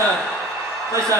time. Nice.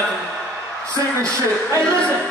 Sing this shit. Hey, listen.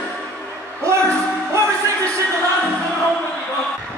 Whoever, whoever sings this shit the loudest, come home with me,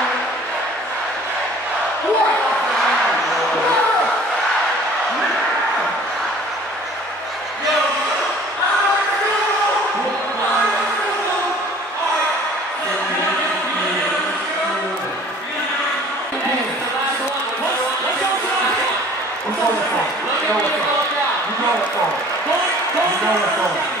You know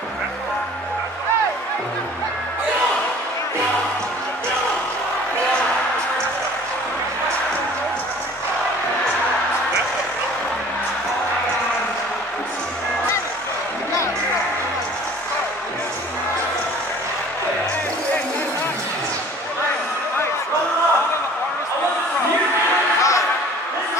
back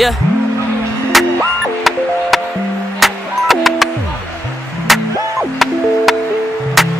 Yeah.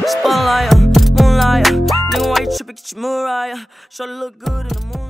Spotlight, moonlight, why you tripping? Get your look good in the moonlight.